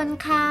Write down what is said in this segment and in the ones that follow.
คนค่ะ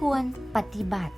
ควรปฏิบัติ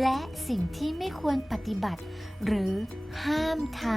และสิ่งที่ไม่ควรปฏิบัติ หรือห้ามทำ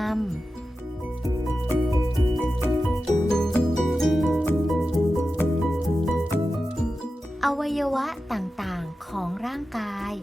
อวัยวะต่างๆของร่างกาย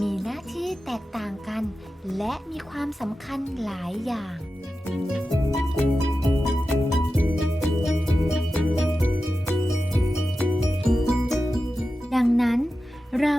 มีหน้าที่แตกต่างกัน และมีความสำคัญหลายอย่าง ดังนั้นเรา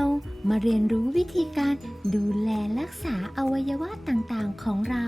มาเรียนรู้วิธีการดูแลรักษาอวัยวะต่างๆของเรา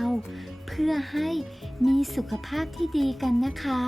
เพื่อให้มีสุขภาพที่ดีกันนะคะ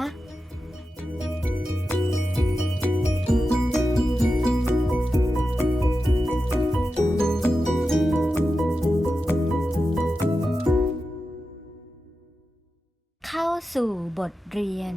สู่บทเรียน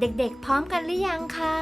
เด็กๆ พร้อมกันหรือยังคะ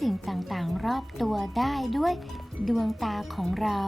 สิ่งต่างๆ รอบตัวได้ด้วยดวงตาของเรา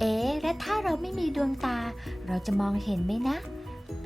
เอ๊และถ้าเราไม่มีดวงตา เราจะมองเห็นไหมนะ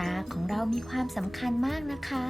ตาของเรามีความสำคัญมากนะคะ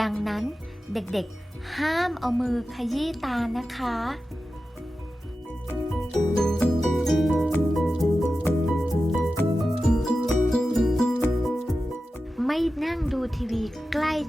ดังนั้นเด็กๆ ห้ามเอามือขยี้ตานะคะ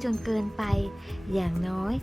จนเกินไป อย่างน้อย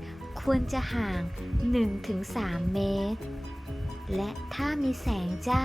ควรจะห่าง 1-3 เมตร และถ้ามีแสงจ้า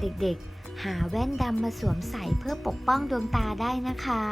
เด็กๆ หาแว่นดำมาสวมใส่เพื่อปกป้องดวงตาได้นะคะ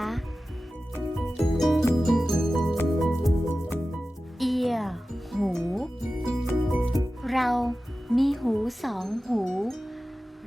เอีย หู เรามีหูสองหู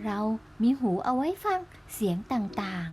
เรามีหูเอาไว้ฟังเสียงต่าง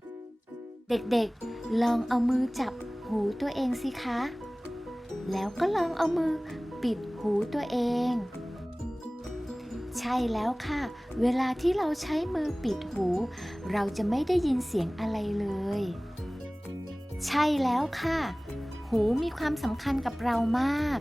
ๆ เด็กๆ ลองเอามือจับ หูตัวเองสิคะ แล้วก็ลองเอามือปิดหูตัวเอง ใช่แล้วค่ะ เวลาที่เราใช้มือปิดหู เราจะไม่ได้ยินเสียงอะไรเลย ใช่แล้วค่ะ หูมีความสำคัญกับเรามาก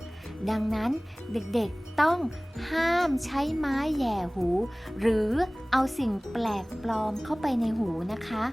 ดังนั้นเด็กๆต้องห้ามใช้ไม้แหย่หู หรือเอาสิ่งแปลกปลอมเข้าไปในหูนะคะ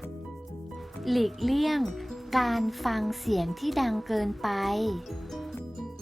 หลีกเลี่ยง การฟังเสียงที่ดังเกินไป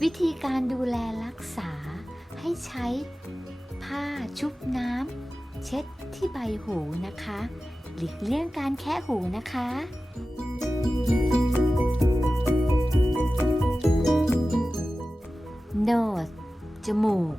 วิธีการดูแลรักษาให้ใช้ผ้าชุบน้ำเช็ดที่ใบหูนะคะ หลีกเลี่ยงการแคะหูนะคะ โนสจมูก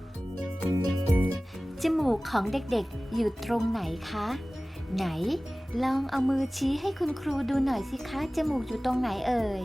จมูกของเด็กๆอยู่ตรงไหนคะ ไหน ลองเอามือชี้ให้คุณครูดูหน่อยสิคะ จมูกอยู่ตรงไหนเอ่ย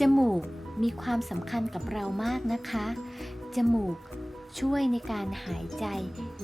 จมูกมีความสำคัญกับเรามากนะคะ จมูกช่วยในการหายใจ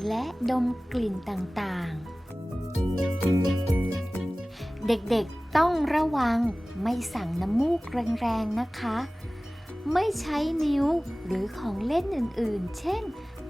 และดมกลิ่นต่างๆ เด็กๆต้องระวังไม่สั่งน้ำมูกแรงๆนะคะ ไม่ใช้นิ้วหรือของเล่นอื่นๆ เช่น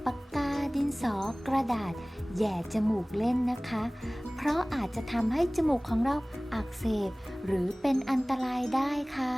ปากกาดินสอกระดาษ แหย่จมูกเล่นนะคะ เพราะอาจจะทำให้จมูกของเราอักเสบ หรือเป็นอันตรายได้ค่ะ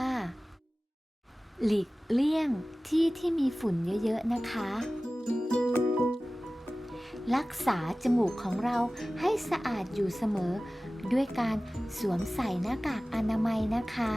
หลีกเลี่ยงที่ที่มีฝุ่นเยอะๆนะคะ รักษาจมูกของเราให้สะอาดอยู่เสมอ ด้วยการสวมใส่หน้ากากอนามัยนะคะ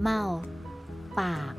เมา ปาก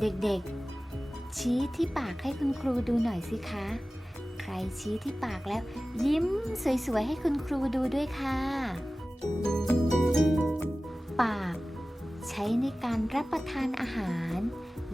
เด็กๆ ชี้ที่ปากให้คุณครูดูหน่อยสิคะ ใครชี้ที่ปากแล้ว ยิ้มสวยๆให้คุณครูดูด้วยค่ะ ปาก ใช้ในการรับประทานอาหาร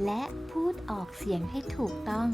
และพูดออกเสียงให้ถูกต้อง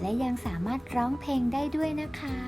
และยังสามารถร้องเพลงได้ด้วยนะคะ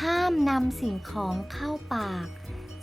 ห้ามนำสิ่งของเข้าปาก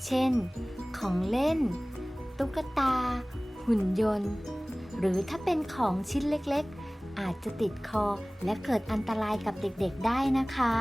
เช่น ของเล่น ตุ๊กตา หุ่นยนต์ หรือถ้าเป็นของชิ้นเล็กๆ อาจจะติดคอและเกิดอันตรายกับเด็กๆได้นะคะ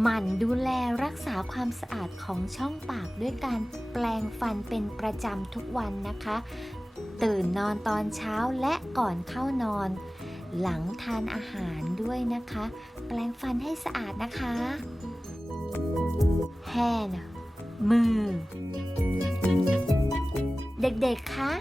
หมั่นดูแลรักษาความสะอาดของช่องปากด้วยการแปลงฟันเป็นประจำทุกวันนะคะ ตื่นนอนตอนเช้าและก่อนเข้านอน หลังทานอาหารด้วยนะคะ แปลงฟันให้สะอาดนะคะ hand มือ เด็กๆ คะ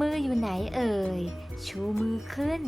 มืออยู่ไหนเอ่ย ชูมือขึ้น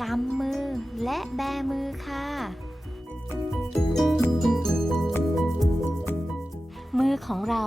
กำมือและแบมือค่ะ มือของเรา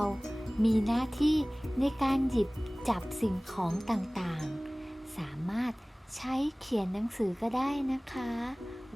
มีหน้าที่ในการหยิบจับสิ่งของต่างๆ สามารถใช้เขียนหนังสือก็ได้นะคะ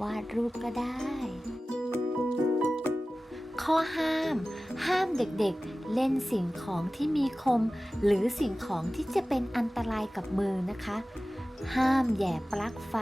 วาดรูปก็ได้ ข้อห้าม ห้ามเด็กๆ เล่นสิ่งของที่มีคม หรือสิ่งของที่จะเป็นอันตรายกับมือนะคะ ห้ามแย่ปลั๊กไฟ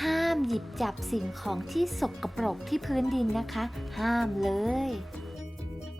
ห้ามหยิบจับสิ่งของที่สกปรกที่พื้นดินนะคะ ห้ามเลย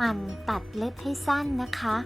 มันตัดเล็บให้สั้นนะคะ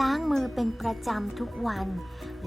ล้างมือเป็นประจำทุกวัน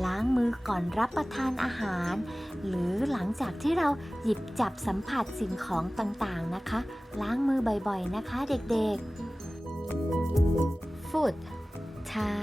ล้างมือก่อนรับประทานอาหาร หรือหลังจากที่เราหยิบจับสัมผัสสิ่งของต่างๆนะคะ ล้างมือบ่อยๆนะคะเด็กๆ foot เท้า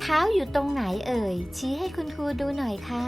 เท้าอยู่ตรงไหนเอ่ย ชี้ให้คุณครูดูหน่อยค่ะ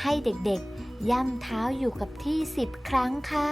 ให้เด็กๆ ย่ำเท้าอยู่กับที่ 10 ครั้งค่ะ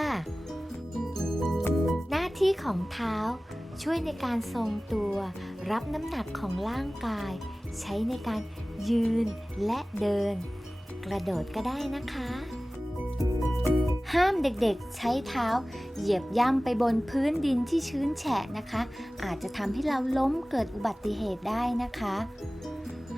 หน้าที่ของเท้า ช่วยในการทรงตัว รับน้ำหนักของร่างกาย ใช้ในการยืนและเดิน กระโดดก็ได้นะคะ ห้ามเด็กๆใช้เท้า เหยียบย่ำไปบนพื้นดินที่ชื้นแฉะนะคะ อาจจะทำให้เราล้มเกิดอุบัติเหตุได้นะคะ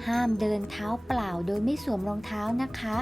ห้ามเดินเท้าเปล่าโดยไม่สวมรองเท้านะคะ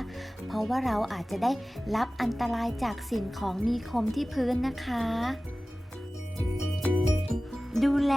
เพราะว่าเราอาจจะได้รับอันตรายจากสิ่งของมีคมที่พื้นนะคะ ดูแล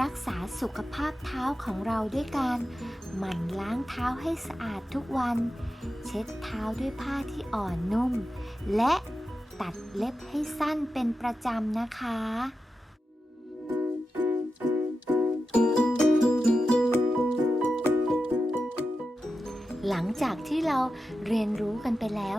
รักษาสุขภาพเท้าของเราด้วยการหมั่นล้างเท้าให้สะอาดทุกวัน เช็ดเท้าด้วยผ้าที่อ่อนนุ่ม และตัดเล็บให้สั้นเป็นประจำนะคะหลังจากที่เราเรียนรู้กันไปแล้ว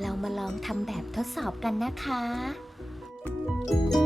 เรามาลองทำแบบทดสอบกันนะคะใค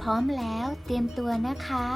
พร้อมแล้วเตรียมตัวนะคะ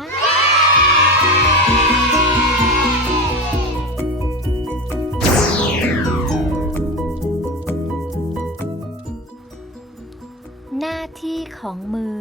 หน้าที่ของมือ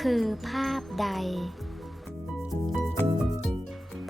คือภาพใด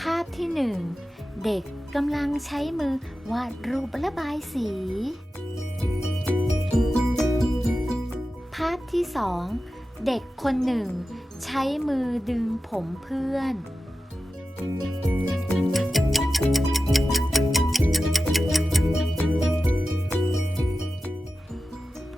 ภาพที่หนึ่งเด็กกำลังใช้มือวาดรูประบายสี ภาพที่สอง เด็กคนหนึ่ง ใช้มือดึงผมเพื่อน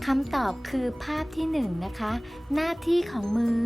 คำตอบคือภาพที่หนึ่งนะคะ หน้าที่ของมือ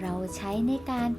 เราใช้ในการ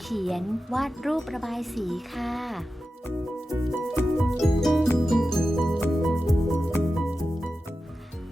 เขียนวาดรูประบายสีค่ะ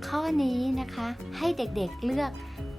ข้อนี้นะคะให้เด็กๆเลือก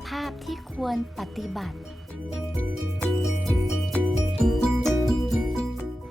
ภาพที่ควรปฏิบัติ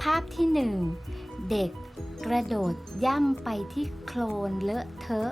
ภาพที่หนึ่งเด็กกระโดดย่ำไปที่โคลนเลอะเทอะ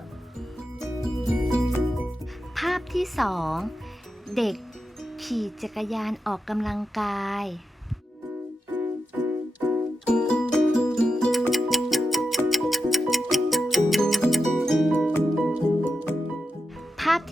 ภาพที่สองเด็กขี่จักรยานออกกำลังกาย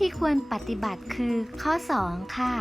ที่ควรปฏิบัติคือข้อ 2 ค่ะ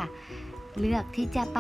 เลือกที่จะไป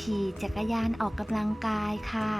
ขี่จักรยานออกกำลังกายค่ะ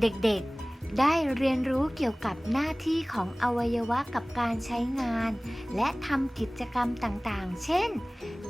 เด็กๆ ได้เรียนรู้เกี่ยวกับหน้าที่ของอวัยวะกับการใช้งาน และทำกิจกรรมต่างๆ เช่น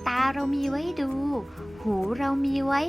ตาเรามีไว้ดู หูเรามีไว้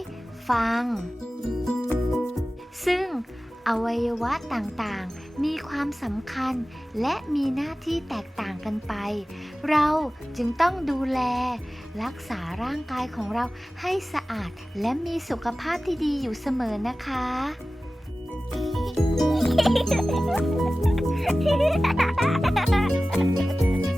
ฟัง อวัยวะต่างๆ มีความสำคัญ และมีหน้าที่แตกต่างกันไป เราจึงต้องดูแล รักษาร่างกายของเราให้สะอาด และมีสุขภาพที่ดีอยู่เสมอนะคะ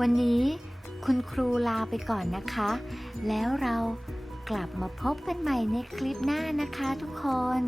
วันนี้คุณครูลาไปก่อนนะคะ แล้วเรา กลับมาพบกันใหม่ในคลิปหน้านะคะทุกคน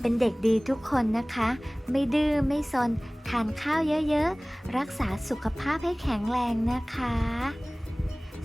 เป็นเด็กดีทุกคนนะคะ ไม่ดื้อไม่ซนทานข้าวเยอะๆ รักษาสุขภาพให้แข็งแรงนะคะ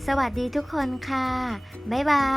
สวัสดีทุกคนค่ะ บ๊ายบา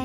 ย